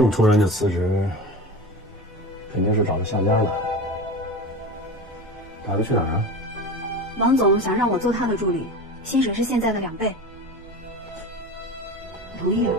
这么突然就辞职，肯定是找到下家了。打算去哪儿啊？王总想让我做他的助理，薪水是现在的两倍。我同意了。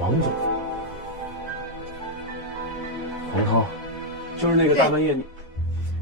王总，王涛，就是那个大半夜你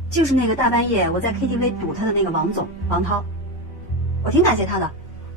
就是那个大半夜我在 KTV 堵他的那个王总王涛，我挺感谢他的，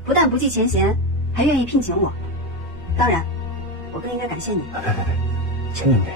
不但不计前嫌，还愿意聘请我。当然，我更应该感谢你。别别别，千万别，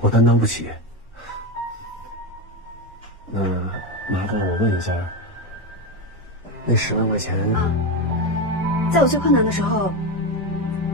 我担当不起。那麻烦我问一下，那十万块钱啊，在我最困难的时候，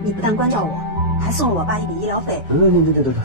你不但关照我，还送了我爸一笔医疗费。对对对对对对，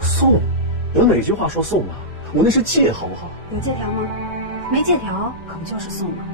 送？我哪句话说送了？我那是借，好不好？有借条吗？没借条，可不就是送吗？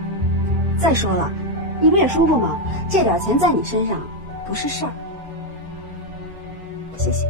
再说了，你不也说过吗？这点钱在你身上不是事儿。谢谢。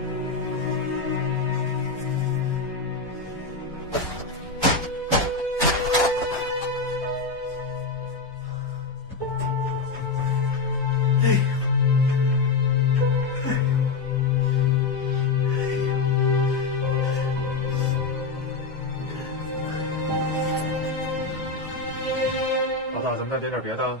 老大，咱们再点点别的，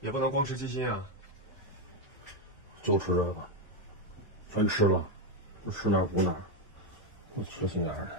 也不能光吃鸡心啊。就吃这个，全吃了，吃哪儿补哪，我缺心眼儿的。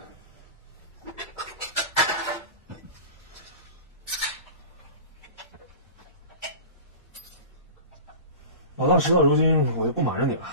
老大，事到如今，我就不瞒着你了。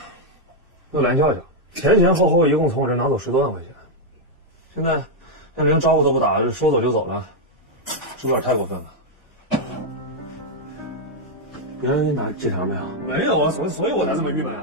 又来笑笑，前前后后一共从我这拿走十多万块钱，现在连连招呼都不打，说走就走了，是不是有点太过分了？你打借条没有？没有啊，所以所以我才这么郁闷啊。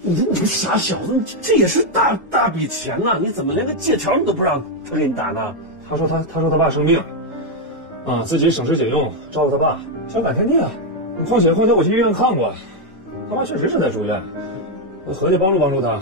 你这你这傻小子，这这也是大大笔钱呐、你怎么连个借条你都不让他给你打呢？他说他他说他爸生病，啊，自己省吃俭用照顾他爸，想感天地啊。况且况且我去医院看过，他爸确实是在住院，我合计帮助帮助他。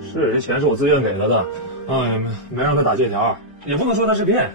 是这钱是我自愿给他的，啊，没没让他打借条，也不能说他是骗，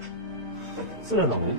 自认倒霉。